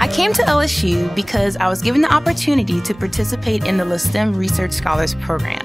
I came to LSU because I was given the opportunity to participate in the LaSTEM Research Scholars Program.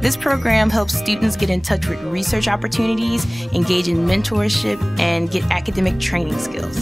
This program helps students get in touch with research opportunities, engage in mentorship, and get academic training skills.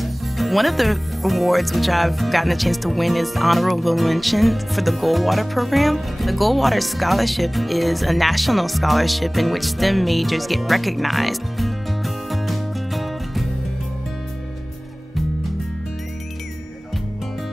One of the awards which I've gotten a chance to win is honorable mention for the Goldwater program. The Goldwater Scholarship is a national scholarship in which STEM majors get recognized.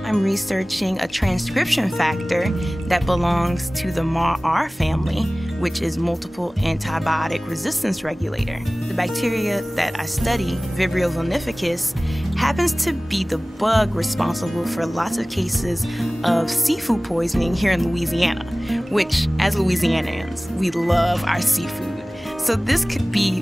I'm researching a transcription factor that belongs to the MAR family, which is multiple antibiotic resistance regulator. The bacteria that I study, Vibrio vulnificus, happens to be the bug responsible for lots of cases of seafood poisoning here in Louisiana, which, as Louisianans, we love our seafood. So, this could be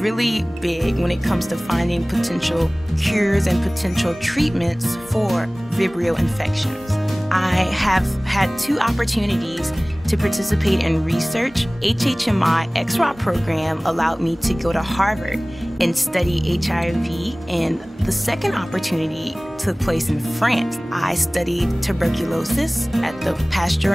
really big when it comes to finding potential cures and potential treatments for Vibrio infections. I have had two opportunities to participate in research. HHMI EXROP program allowed me to go to Harvard and study HIV, and the second opportunity took place in France. I studied tuberculosis at the Pasteur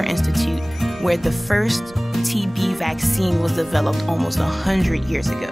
Institute, where the first TB vaccine was developed almost 100 years ago.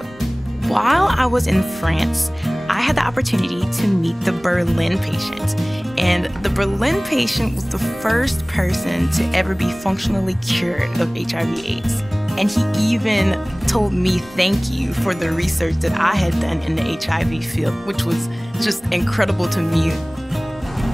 While I was in France, I had the opportunity to meet the Berlin patient. And the Berlin patient was the first person to ever be functionally cured of HIV/AIDS. And he even told me thank you for the research that I had done in the HIV field, which was just incredible to me.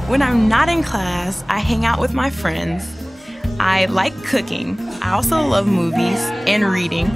When I'm not in class, I hang out with my friends. I like cooking. I also love movies and reading.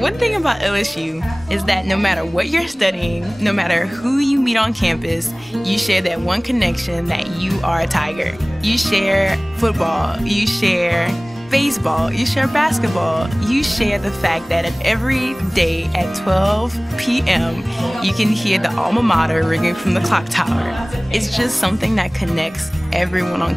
One thing about LSU is that no matter what you're studying, no matter who you meet on campus, you share that one connection that you are a Tiger. You share football, you share baseball, you share basketball, you share the fact that every day at 12 p.m., you can hear the alma mater ringing from the clock tower. It's just something that connects everyone on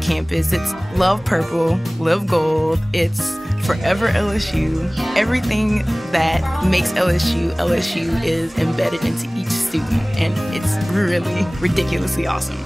campus. It's love purple, live gold, it's forever LSU. Everything that makes LSU LSU is embedded into each student, and it's really ridiculously awesome.